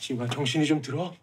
지금 정신이 좀 들어?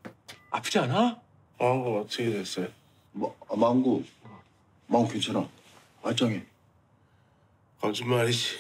아프지 않아? 망고 어떻게 됐어요? 마, 아, 망구 망구 괜찮아 말짱해 거짓말이지.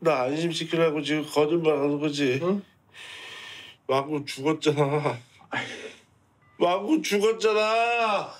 나 안심시키려고 지금 거짓말 하는 거지. 응? 망고 죽었잖아. 망고 죽었잖아.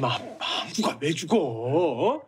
마, 망구가 왜 죽어?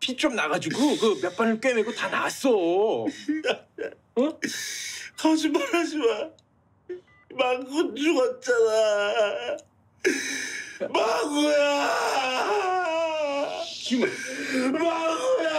피 좀 나가지고 그 몇 번을 꿰매고 다 나았어. 어? 거짓말하지 마. 망고 죽었잖아. 망고야. 지금 망고야.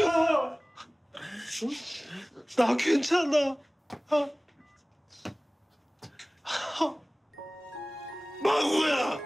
야, 나 괜찮아. 망고야.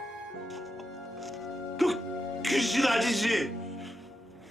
너 귀신 아니지?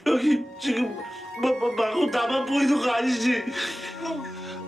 여기 지금 마, 마, 망고 나만 보이는 거 아니지?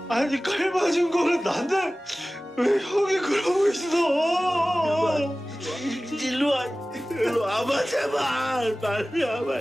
아니 칼 맞은 거는 난데 왜 형이 그러고 있어? 일로 와. 일로 와봐 제발. 빨리 와봐.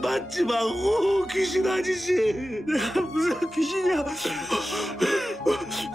맞지 마고 귀신 아니지? 내가 무슨 귀신이야?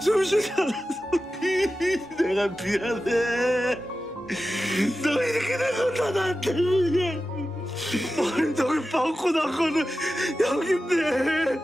숨 쉬지 않아. 내가 미안해. 너 이렇게 된건 다 나 때문이야. 아니 너를 받고 난 거는 형인데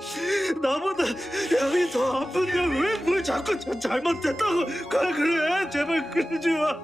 나보다 형이 더 아픈데 왜뭘 자꾸 저 잘못됐다고 그래 그래 제발 그러지 마.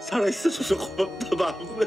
살아 있어줘서 고맙다 마음에.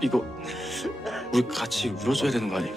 이거 우리 같이 울어줘야 되는 거 아니야?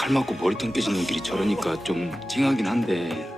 칼 맞고 머리통 깨지는 길이 저러니까 좀 찡하긴 한데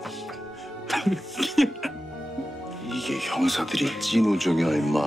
이게 형사들이 찐우정이야 임마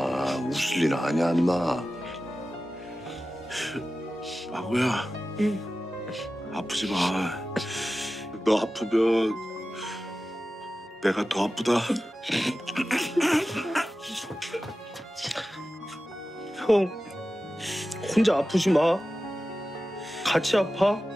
웃을 일 아니야 임마 마구야. 아프지 마. 너 아프면 내가 더 아프다. 형 혼자 아프지 마. 같이 아파.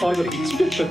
아 여기 미치겠다.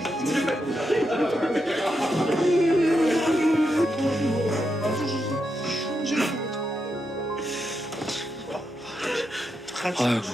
아이고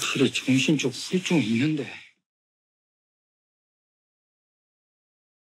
확실히 정신적 후유증 있는데